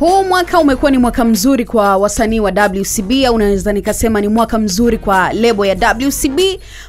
Huu mwaka umekuwa ni mwaka mzuri kwa wasanii wa WCB au unaweza nikasema ni mwaka mzuri kwa lebo ya WCB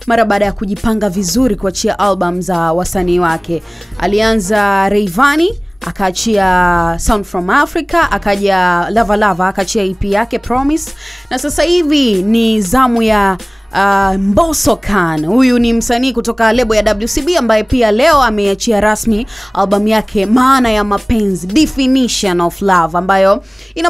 mara baada ya kujipanga vizuri kuachia album za wasanii wake. Alianza Rayvanny akaachia Sound from Africa, akaja Lavalava Lava akaachia EP yake Promise, na sasa hivi ni zamu ya Uh, Mbosso Khan. Huyu ni msanii kutoka lebo ya WCB ambaye pia leo ameachia rasmi albamu yake Maana ya Mapenzi, Definition of Love, ambayo ina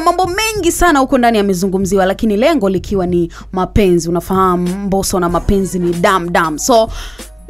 mambo mengi sana huko ndani yamezungumziwa, lakini lengo likiwa ni mapenzi. Unafahamu mboso na mapenzi ni dam dam, so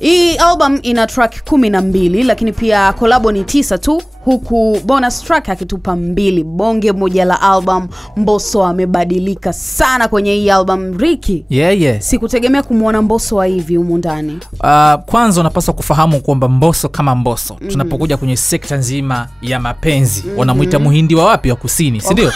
hii album ina track kumi na mbili lakini pia kolabo ni tisa tu huku bonus track akitupa mbili. Bonge moja la album mboso amebadilika sana kwenye hii album. Riki yeah, yeah. sikutegemea kumwona mboso wa hivi humu ndani. Uh, kwanza unapaswa kufahamu kwamba mboso kama mboso mm. tunapokuja kwenye sekta nzima ya mapenzi mm-hmm. wanamwita muhindi wa wapi wa kusini sindio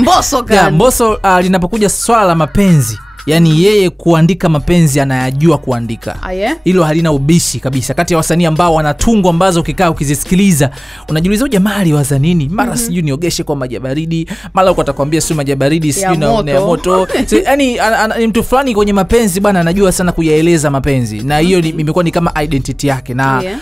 mboso yeah, kan mboso uh, linapokuja swala la mapenzi yaani yeye kuandika mapenzi anayajua kuandika Aye. hilo halina ubishi kabisa kati ya wasanii ambao wanatungwa ambazo ukikaa ukizisikiliza unajiuliza huyu jamaa aliwaza nini mara mm-hmm. sijui niogeshe kwa maji baridi mara uko atakwambia sio maji baridi sijui na ya moto so, yani ni mtu fulani kwenye mapenzi bana anajua sana kuyaeleza mapenzi na hiyo mm-hmm. imekuwa ni kama identity yake na Yeah.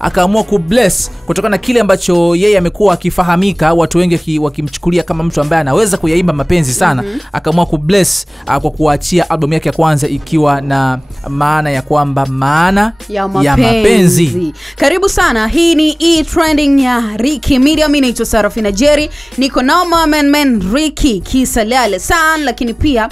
akaamua kubless kutokana na kile ambacho yeye amekuwa akifahamika watu wengi wakimchukulia kama mtu ambaye anaweza kuyaimba mapenzi sana mm-hmm. akaamua kubless uh, kwa kuachia albamu yake ya kwanza ikiwa na maana ya kwamba maana ya mapenzi. ya mapenzi. karibu sana. Hii ni e trending ya Ricky Media. Mi naitwa Sarafina Jerry niko na mamenmen Ricky Kisalale san. Lakini pia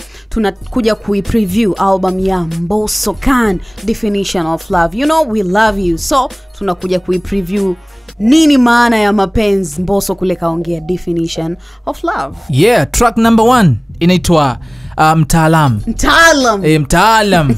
tunakuja kuipreview album ya mboso Khan Definition of Love. You know we love you. So tunakuja kuipreview nini maana ya mapenzi? Mboso kule kaongea definition of love. Yeah track number one inaitwa uh, mtaalam. Mtaalam. E, mtaalam.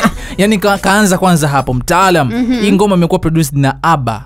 Yani ka, kaanza kwanza hapo mtaalam. Mm-hmm. hii ngoma imekuwa produced na aba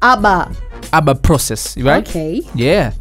aba aba process right? okay. Yeah.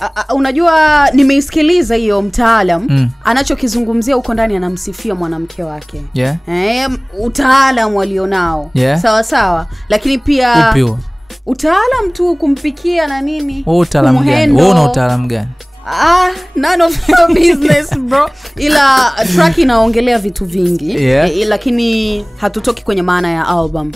A- unajua nimeisikiliza hiyo mtaalam. Mm. anachokizungumzia huko ndani anamsifia mwanamke wake. Yeah. E, utaalam walionao Yeah. sawa sawa. Lakini pia upi huo utaalam tu kumpikia na nini? Wewe utaalamu gani? Wewe una utaalamu gani? Ah, none of your business bro. Ila track inaongelea vitu vingi Yeah. e, lakini hatutoki kwenye maana ya album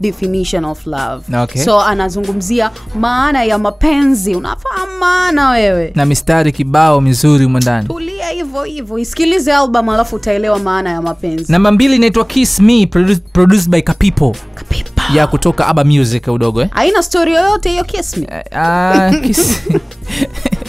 definition of love. Okay. so anazungumzia maana ya mapenzi. Unafahamu maana wewe? Na mistari kibao mizuri humo ndani. Tulia hivo hivyo isikilize album alafu utaelewa maana ya mapenzi. Namba mbili inaitwa kiss me produced, produced by kapipo. Kapipa. Ya kutoka aba music udogo eh? haina story yoyote hiyo kiss me Uh, kiss-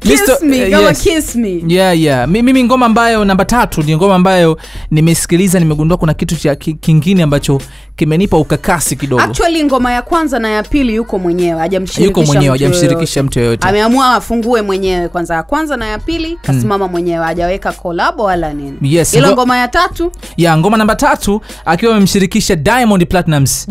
kiss me eh, yes. kiss me. Yeah, yeah. Mimi ngoma ambayo namba tatu ni ngoma ambayo nimesikiliza nimegundua kuna kitu cha kingine ambacho kimenipa ukakasi kidogo. Actually ngoma ya kwanza na ya pili yuko mwenyewe hajamshirikisha yuko mwenyewe ajamshirikisha hajamshirikisha mtu yoyote. Ameamua afungue mwenyewe kwanza ya kwanza na ya pili kasimama hmm, mwenyewe hajaweka kolabo wala nini. Yes, ilo ngoma ya tatu? Ya ngoma namba tatu akiwa amemshirikisha diamond platinums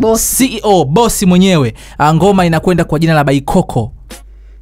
Boss. ceo bosi mwenyewe. Ah, ngoma inakwenda kwa jina la baikoko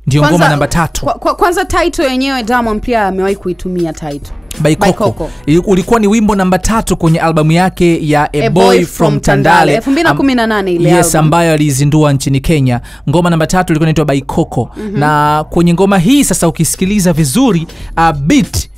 ndio ngoma namba tatu. kwa, kwa, kwanza title yenyewe Diamond pia amewahi kuitumia title. Baikoko. Ulikuwa ni wimbo namba tatu kwenye albamu yake ya a, boy, from tandale. 2018 ile yes ambayo aliizindua nchini kenya. Ngoma namba tatu ilikuwa inaitwa baikoko mm-hmm. na kwenye ngoma hii sasa ukisikiliza vizuri uh, beat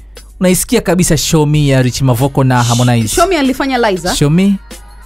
unaisikia kabisa show me ya rich mavoko na harmonize. Shomi alifanya Liza. Show me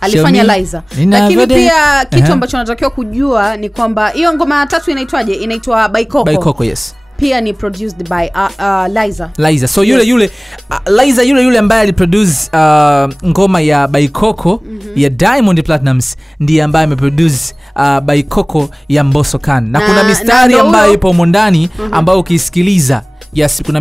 alifanya. Liza. Lakini pia kitu ambacho natakiwa kujua ni kwamba hiyo ngoma ya tatu inaitwaje? Inaitwa Baikoko. Baikoko yes. Pia ni produced by uh, uh, Liza. Liza. So yule Yes. yule uh, liza yule yule ambaye aliproduce uh, ngoma ya baikoko mm-hmm. ya diamond platinums ndiye ambaye ameproduce uh, baikoko ya mboso kan na, Na- kuna na mistari na ambayo ipo humo ndani mm-hmm. ambayo ukiisikiliza yes kuna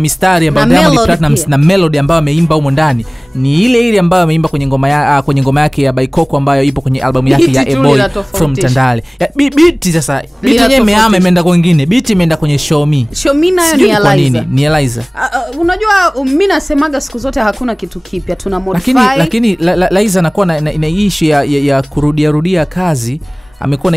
mistari ambayo diamond melody na melody ambayo ameimba humo ndani. Ni ile ile ambayo ameimba kwenye ngoma ya, uh, kwenye ngoma yake ya baikoko ambayo ipo kwenye albamu yake ya eboy from tandale. Biti sasa. Biti yenyewe imeama imeenda kwengine biti imeenda kwenye show me. Shomi nayo ni Eliza. nini ni eliza. Uh, uh, unajua um, mimi nasemaga siku zote hakuna kitu kipya. Tuna modify. Lakini lakini la, la, laiza anakuwa na, na, na issue ya, ya, ya kurudia rudia kazi. Amekuwa na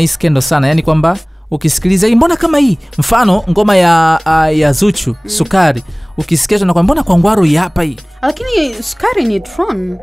hii skendo sana. Yani kwamba ukisikiliza hii mbona kama hii? Mfano ngoma ya uh, ya zuchu mm. sukari. Ukisikia tunakwambia mbona kwa ngwaru hii hapa hii? Lakini sukari ni tron.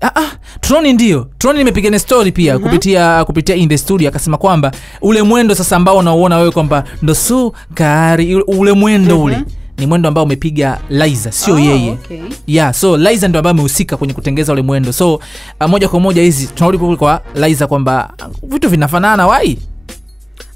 Ah, ah, troni ndio. Troni nimepigana story pia kupitia kupitia in the studio akasema kwamba ule mwendo sasa ambao unauona wewe kwamba ndo sukari ule- mwendo ule ni mwendo ambao umepiga liza sio Oh, yeye. okay. yeah so liza ndio ambaye amehusika kwenye kutengeza ule mwendo. So uh, moja kwa moja hizi tunarudi kwa liza kwamba vitu vinafanana wai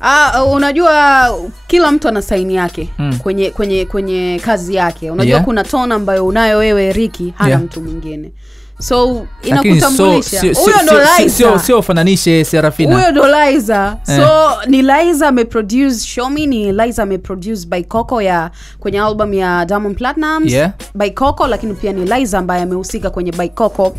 Ah, unajua kila mtu ana saini yake Mm. kwenye kwenye kwenye kazi yake unajua Yeah. kuna tone ambayo unayo wewe riki hana Yeah. mtu mwingine so so inakutambulisha huyo sio- ndo sio- sio ufananishe serafina huyo ndo liza Eh. so ni liza ameproduce shomi ni liza ameproduce by coco ya kwenye album ya diamond platinum Yeah. by coco lakini pia ni liza ambaye amehusika kwenye by coco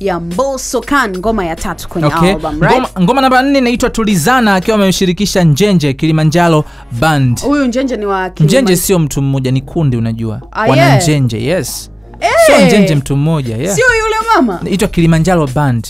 ya mboso kan ngoma ya tatu kwenye Okay. album right ngoma, ngoma namba nne inaitwa tulizana akiwa amemshirikisha njenje kilimanjaro band huyu njenje ni wa Kilimanjaro. njenje sio mtu mmoja ni kundi unajua Ah, wana yeah. njenje yes Eh, sio njenje mtu mmoja yeah. sio yule mama. Itwa kilimanjaro band.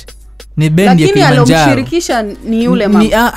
Ni bendi ya lakini alomshirikisha ni yule mama. Ni, ah,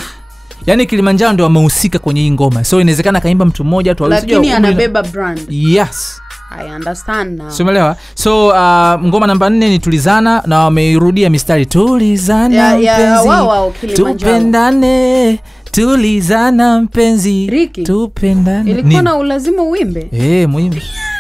yani kilimanjaro ndo amehusika kwenye hii ngoma. So inawezekana akaimba mtu mmoja tu lakini anabeba brand. Yes. I understand now. Siumeelewa so uh, ngoma namba nne ni tulizana na wameirudia mistari tulizana Ya- ya- mpenzi. wow, wow, tupendane tulizana mpenzi. Riki, tupendane. Ilikuwa na ulazima uimbe? Hey, muhimu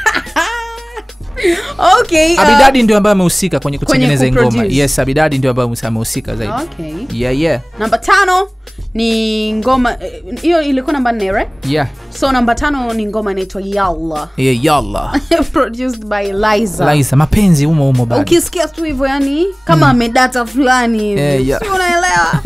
okay uh, abidadi ndio ambaye amehusika kwenye kutengeneza ngoma yes abidadi ndio ambaye amehusika zaidi. Okay. Yeah yeah. Namba tano ni ngoma eh, hiyo ilikuwa namba nne right? Yeah. So namba tano ni ngoma inaitwa yalla. Yeah yalla. Produced by liza. Liza, mapenzi umo umo bado. Ukisikia tu hivyo yani kama amedata fulani Eh, yeah. si unaelewa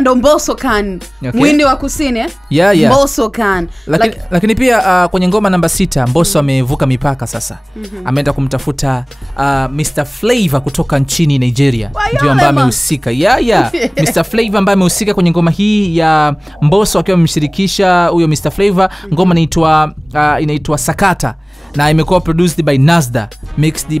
ndo mboso kan Okay. mwindi wa kusini eh? yeah yeah mboso kan lakini, lakini pia uh, kwenye ngoma namba sita mboso mm. amevuka mipaka sasa mm-hmm. ameenda kumtafuta uh, mr flavo kutoka nchini nigeria ndio ambaye amehusika yeah, yeah. mr flavor ambaye amehusika kwenye ngoma hii ya mboso akiwa amemshirikisha huyo mr flavor ngoma inaitwa uh, inaitwa sakata na imekuwa produced by nasda mixed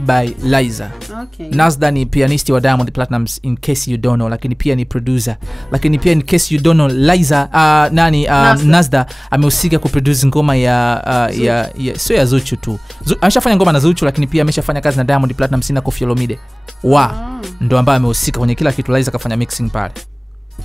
by liza. Okay. nasda ni pianisti wa diamond platinums in case you don't know lakini pia ni producer. Lakini pia in case you don't know liza uh, nani uh, Nasda. nasda, amehusika kuproduce ngoma ya, uh, ya, ya sio ya zuchu tu. Zu, ameshafanya ngoma na zuchu lakini pia ameshafanya kazi na diamond platinums na kofi olomide. Wa oh. ndo ambaye amehusika kwenye kila kitu. Liza akafanya mixing pale.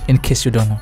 In case you don't know.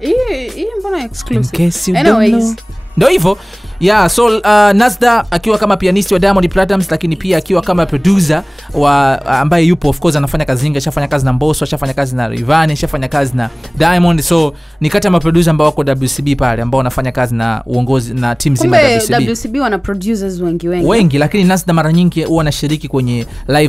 Hii hii mbona in exclusive case you Anyways. don't know ndo hivyo. Yeah so uh, nasda akiwa kama pianisti wa diamond platams lakini pia akiwa kama producer wa ambaye yupo of course anafanya kazi nyingi ashafanya kazi na mboso ashafanya kazi na rivani ashafanya kazi na diamond. So ni kati ya maproduse ambao wako wcb pale ambao wanafanya kazi na uongozi na timu zima wcb wcb wana producers wengi wengi. Wengi lakini nasda mara nyingi huwa anashiriki kwenye live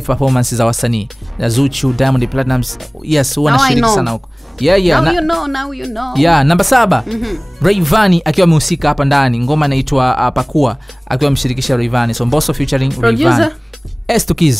performance za wasanii. Na zuchu diamond platams yes huwa anashiriki sana huko yeah, yeah, now na- you know now you know ya namba saba Mhm. Rayvanny akiwa amehusika hapa ndani ngoma anaitwa uh, pakua akiwa amshirikisha Rayvanny so Mbosso featuring? Rayvanny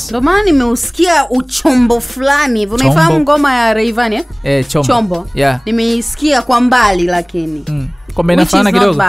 ndo maana nimeusikia uchombo fulani hivi unaifahamu ngoma ya Rayvanny eh? eh, chombo, chombo yeah nimeisikia kwa mbali lakini mm. kwamba inafanana kidogo.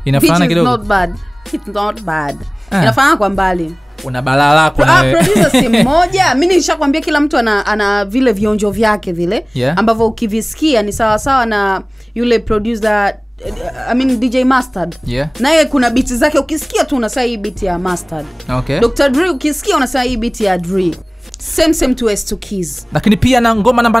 Inafanana kidogo. not bad. It's not bad. Ah. inafanana kwa mbali una balaa lako ah, producer si mmoja. Mi nishakwambia kila mtu ana, ana vile vionjo vyake vile. Yeah. ambavyo ukivisikia ni sawasawa na yule producer eh, I mean dj mustard. Yeah. Naye kuna biti zake ukisikia tu unasaa hii biti ya mustard. Okay. Dr dre ukisikia unasaa hii biti ya dre. Same same to s to keys. Lakini pia na ngoma namba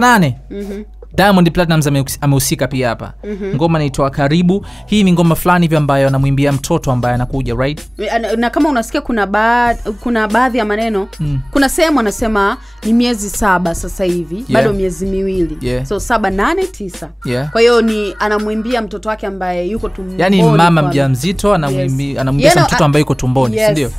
nane. Mhm. Diamond platinums amehusika pia hapa mm-hmm. ngoma naitwa karibu hii ni ngoma fulani hivyo ambayo anamwimbia mtoto ambaye anakuja right na, na kama unasikia kuna ba, kuna baadhi ya maneno Mm. kuna sehemu anasema ni miezi saba sasa hivi yeah. bado miezi miwili Yeah. so saba nane tisa yeah kwa hiyo ni anamwimbia mtoto wake ambaye yuko tumboni yani mama mja mzito anamwimbia Yes. Yeah, no, mtoto ambaye yuko tumboni Yes, sindio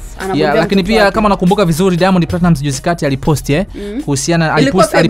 yeah, lakini pia kama nakumbuka vizuri diamond platinums juzi kati aliposti eh, kuhusiana ilikuwa alipost-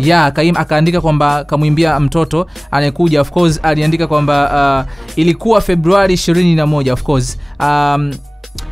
februari akaim- akaandika kwamba kamwimbia mtoto anayekuja of course aliandika kwamba uh, ilikuwa februari 21 of course. Um,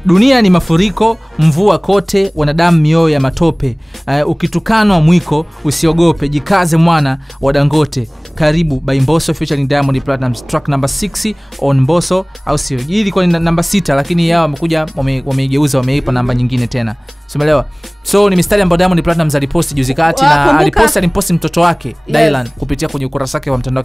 dunia ni mafuriko mvua kote wanadamu mioyo ya matope. Uh, ukitukanwa mwiko usiogope. Jikaze mwana wa dangote. Karibu by mboso diamond platinums track number 6 on mboso au sio? Ilikuwa ni namba 6 lakini yao wamekuja wame- wameigeuza wameipa namba nyingine tena simeelewa so ni mistari ambayo diamond Platnumz aliposti juzi kati na aliposti alimposti mtoto wake Yes. dylan kupitia kwenye ukurasa wake wa mtandao wa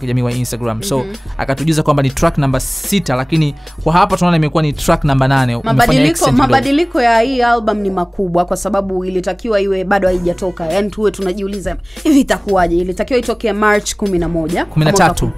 kijamii wa instagram so akatujuza kwamba ni track namba sita lakini kwa hapa tunaona imekuwa ni track namba nane mabadiliko mabadiliko ya hii album ni makubwa kwa sababu ilitakiwa iwe bado haijatoka yani tuwe tunajiuliza hivi itakuwaje ilitakiwa itoke march 11 Kumi na tatu.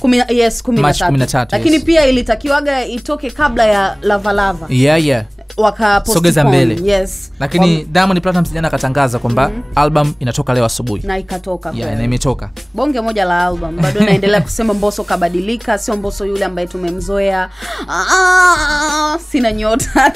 Kumi yes, kumi na March tatu. 13, lakini yes. pia ilitakiwaga itoke kabla ya lavalava yeah, yeah. Waka Sogeza postpone, mbele. yes. Lakini diamond platinum jana akatangaza kwamba mm-hmm. album inatoka leo asubuhi. Na ikatoka yeah, na imetoka. Bonge moja la album. Bado naendelea kusema mboso kabadilika sio mboso yule ambaye tumemzoea. Ah, sina nyota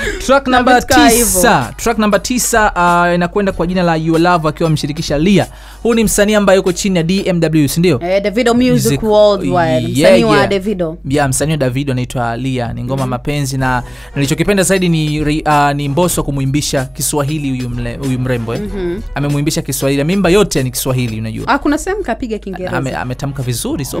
track number namba vitu kaa hivyo. tisa track number tisa uh, inakwenda kwa jina la your love akiwa amshirikisha lia huu ni msanii ambaye yuko chini ya dmw si ndio? eh, davido music, Music- worldwide Yeah, msanii wa yeah. davido Yeah, msanii wa davido anaitwa lia ni ngoma mm -hmm. mapenzi na nilichokipenda zaidi ni, uh, ni mboso kumwimbisha kiswahili huyu huyu mrembo eh? Mm -hmm. amemwimbisha kiswahili Mimba yote ni kiswahili unajua ah, kuna sehemu kapiga kiingereza Ame- ametamka vizuri sio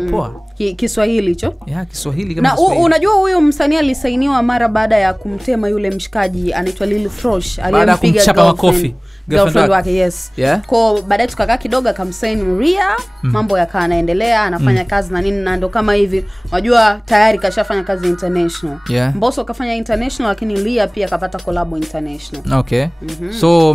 poa Mm. Ki, kiswahili hicho ya kiswahili kama na Kiswahili. unajua huyu msanii alisainiwa mara baada ya kumtema yule mshikaji anaitwa lil frosh ya aliyempiga makofi. Girlfriend wake. yes Yeah? ko baadaye tukakaa kidogo akamsaini ria mambo yakaa anaendelea anafanya mm. kazi na nini na ndo kama hivi unajua tayari kashafanya kazi international Yeah. mboso kafanya international lakini lia pia akapata kolabo international okay mm-hmm. so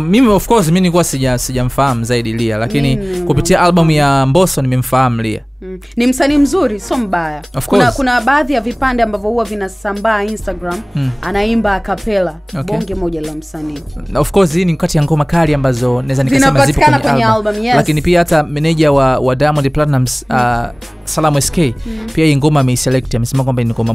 mimi of course mi nilikuwa sija sijamfahamu zaidi lia lakini mm, kupitia albamu ya mboso nimemfahamu lia Mm. ni msanii mzuri sio mbaya kuna, kuna baadhi ya vipande ambavyo huwa vinasambaa instagram Mm. anaimba akapela Okay. bonge moja la msanii of course hii ni kati ya ngoma kali ambazo naweza nikasema zipo kwenye, kwenye album. album, yes. lakini pia hata meneja wa, wa diamond platinums uh, Salam sk mm. pia hii ngoma ameiselect amesema kwamba ni ngoma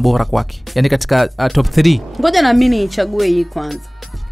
bora kwake yani katika uh, top 3 ngoja na mimi niichague hii kwanza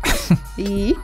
hii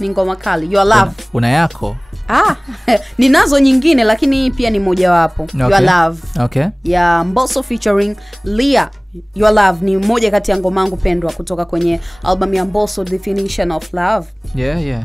ni ngoma kali your love una, una yako ah, ninazo nyingine lakini hii pia ni mojawapo Okay. your love okay ya mboso featuring lia your love ni moja kati ya ngoma yangu pendwa kutoka kwenye album ya mboso definition of love yeah, yeah.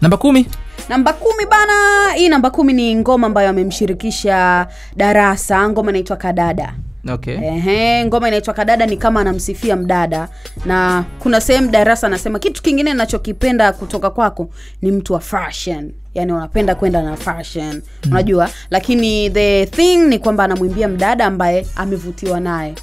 Namba kumi. Namba kumi bana hii namba kumi ni ngoma ambayo amemshirikisha darasa. Ngoma inaitwa kadada. Okay. Ehe, ngoma inaitwa kadada ni kama anamsifia mdada. Na kuna sehemu darasa anasema kitu kingine nachokipenda kutoka kwako ni mtu wa fashion. Yani unapenda kwenda na fashion. Mm. unajua? Lakini the thing ni kwamba anamwimbia mdada ambaye amevutiwa naye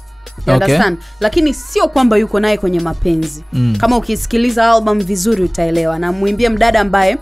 You Okay. understand? lakini sio kwamba yuko naye kwenye mapenzi. Mm. kama ukisikiliza album vizuri utaelewa. Namwimbia mdada ambaye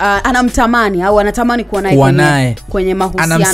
uh, anamtamani au anatamani kuwa naye kwenye, kwenye mahusiano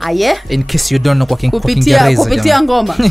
aye. In case you don't know kwa, kin, kwa kupitia kiingereza kupitia ngoma.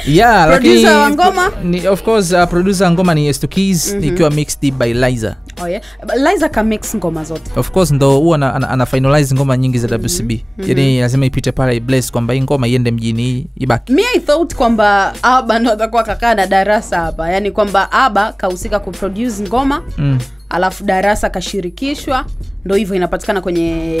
Yeah, Producer lakini- wa ngoma? ni, of course uh, producer ngoma ni Estokis ikiwa mixed by Liza oh, yeah. liza ngoma zote. Of course ndo huwa ana, ana, ana finalize ngoma nyingi za WCB yani lazima ipite pale bless kwamba hii ngoma iende mjini hii ibaki. Mi i thought kwamba aba ndo atakuwa kakaa na darasa hapa. Yani kwamba aba kahusika kuproduce ngoma mm. alafu darasa kashirikishwa ndo hivyo inapatikana kwenye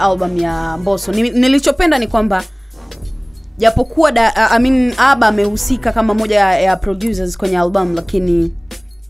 album ya mboso Ni, nilichopenda ni kwamba japokuwa da, I mean, aba amehusika kama moja ya, ya producers kwenye album lakini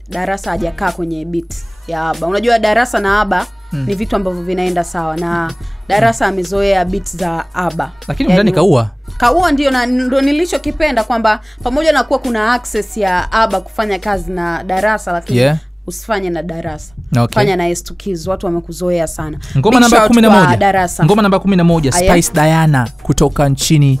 darasa hajakaa kwenye beat ya aba unajua darasa na aba mm. ni vitu ambavyo vinaenda sawa na darasa amezoea bit za aba lakini yani, kaua kaua ndio na ndo nilichokipenda kwamba pamoja na kuwa kuna access ya aba kufanya kazi na darasa lakini Yeah. Usifanye na darasa. Okay. fanya na estukiz watu wamekuzoea sana. Ngoma Big namba shout kumi na kwa moja. darasa. Ngoma namba kumi na moja Aya. Spice Diana kutoka nchini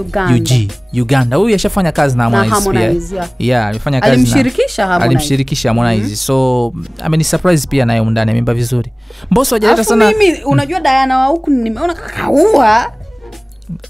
Uganda. UG Uganda. Huyu ashafanya kazi na Harmonize yeah. yeah alifanya kazi na- Alimshirikisha Harmonize. alimshirikisha Harmonize. So ameni surprise pia naye undani ameimba vizuri. Mboso hajaleta sana mimi unajua Diana wa huku nimeona kaua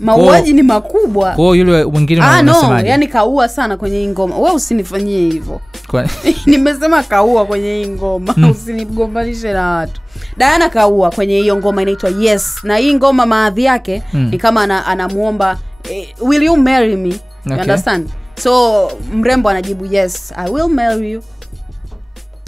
mauaji ni makubwa. kwa yule mwingine ah, no yani kaua sana kwenye hii ngoma. We usinifanyie hivyo. Nimesema kaua kwenye hii ngoma. Usinigombanishe na watu. Dayana kaua kwenye hiyo ngoma inaitwa yes. Na hii ngoma maadhi yake Mm. ni kama ana- anamwomba eh, will you marry me? Okay. you understand? So mrembo anajibu yes i will marry you.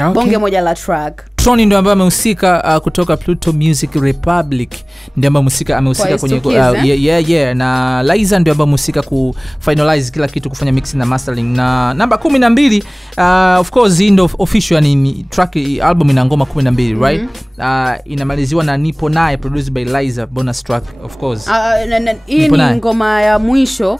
Okay. bonge moja la track Troni ndio ambaye amehusika uh, kutoka Pluto Music Republic. Ndio ambaye amehusika amehusika kwenye uh, eh? yeah, yeah, yeah. na Liza ndio ambaye amehusika ku finalize kila kitu kufanya mixing na mastering. Na namba kumi na mbili uh, of course hii ndio official ni, track album ina ngoma kumi na mbili right? Uh, inamaliziwa na nipo naye produced by Liza bonus track of course. Uh, na- na- hii ni ngoma ya mwisho.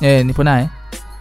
Eh, nipo naye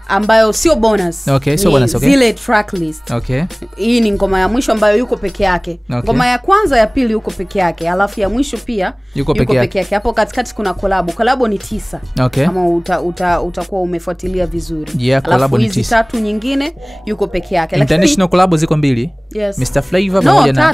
ambayo sio bonus. Okay, sio bonus, okay. zile track list. Okay. Hii ni ngoma ya mwisho ambayo yuko peke yake. Okay. ngoma ya kwanza ya pili yuko peke yake alafu ya mwisho pia Yuko peke yake. hapo katikati kuna kolabo kolabo ni tisa. Okay. kama uta, uta, utakuwa umefuatilia vizuri. Yeah, alafu hizi tatu nyingine yuko peke yake. International lakini... ziko mbili. Yes. mr flavor no, pamoja na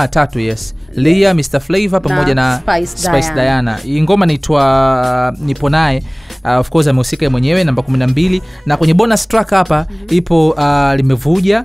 ah, tatu yes. Lia mr flavor pamoja na, Spice Spice Diana. diana. Hii ngoma naitwa Niponaye nipo naye uh, of course amehusika yeye mwenyewe namba 12 na kwenye bonus track hapa mm-hmm. ipo uh, limevuja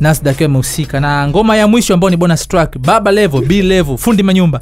nasda akiwa amehusika. Na ngoma ya mwisho ambayo ni bonus track baba level b level fundi manyumba.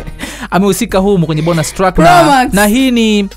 Amehusika humu kwenye bonus track. Na, na hii ni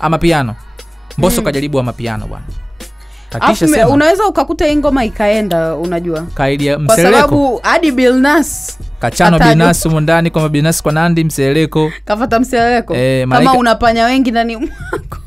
amapiano. Mboso mm. kajaribu amapiano bwana. Me- unaweza ukakuta hii ngoma ikaenda unajua. Kaidia kwa sababu hadi bilnas kachano bilnas humu ndani kwamba bilnas kwa nandi mseleko kafata mseleko e, kama unapanya wengi ndani mwako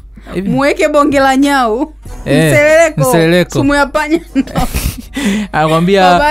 Mweke bonge la nyau. Eh, mseleleko. mseleleko. sumu ya panya anakwambia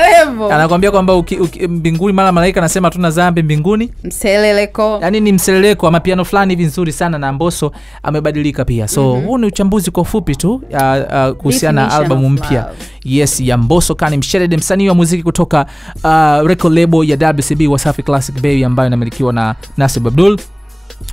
anakwambia kwamba mbinguni mara malaika anasema hatuna dhambi mbinguni. Mseleleko. Yaani ni mseleleko ama piano fulani hivi nzuri sana na mboso amebadilika pia. So mm-hmm. huu ni uchambuzi kwa ufupi tu uh, uh, kuhusiana na albamu mpya. yes ya mboso kani msherede msanii wa muziki kutoka uh, record label ya wcb wasafi classic bay ambayo inamilikiwa na nasib abdul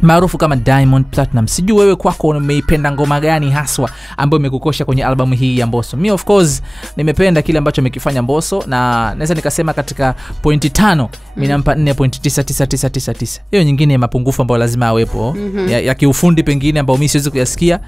maarufu kama diamond platinum. Sijui wewe kwako umeipenda ngoma gani haswa ambayo imekukosha kwenye albamu hii ya mboso mi of course nimependa kile ambacho amekifanya mboso na naweza nikasema katika pointi tano minampa 4.99999 hiyo nyingine ya mapungufu ambayo lazima awepo mm-hmm. ya, ya kiufundi pengine ambayo mi siwezi kuyasikia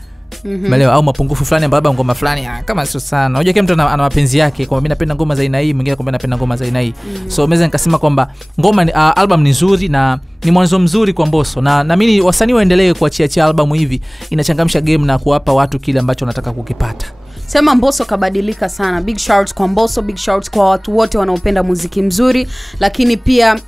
mm-hmm. melewa au mapungufu fulani ambayo labda ngoma fulani ah, kama sio sana. Unajua kila mtu ana, ana mapenzi yake. Kwamba mi napenda ngoma za aina hii mwingine kwamba napenda ngoma za aina hii. Mm-hmm. so meza nikasema kwamba ngoma ni, uh, album ni nzuri na ni mwanzo mzuri kwa mboso na naamini wasanii waendelee kuachiachia albamu hivi inachangamsha game na kuwapa watu kile ambacho wanataka kukipata. Sema mboso kabadilika sana. Big shouts kwa mboso big shouts kwa watu wote wanaopenda muziki mzuri. Lakini pia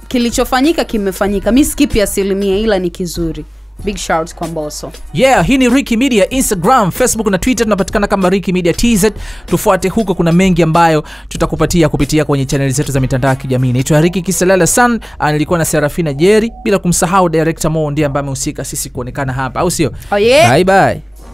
kilichofanyika kimefanyika. Mi skipi asilimia ila ni kizuri big shouts kwa yeah hii ni Ricky media instagram facebook na twitter. Tunapatikana kama Ricky media tz tufuate huko kuna mengi ambayo tutakupatia kupitia kwenye chaneli zetu za mitandao ya kijamii. Naitwa riki kiselala san ah, nilikuwa na serafina jeri bila kumsahau director mo ndiye ambaye amehusika sisi kuonekana hapa au sio? Oh, yeah. bye bye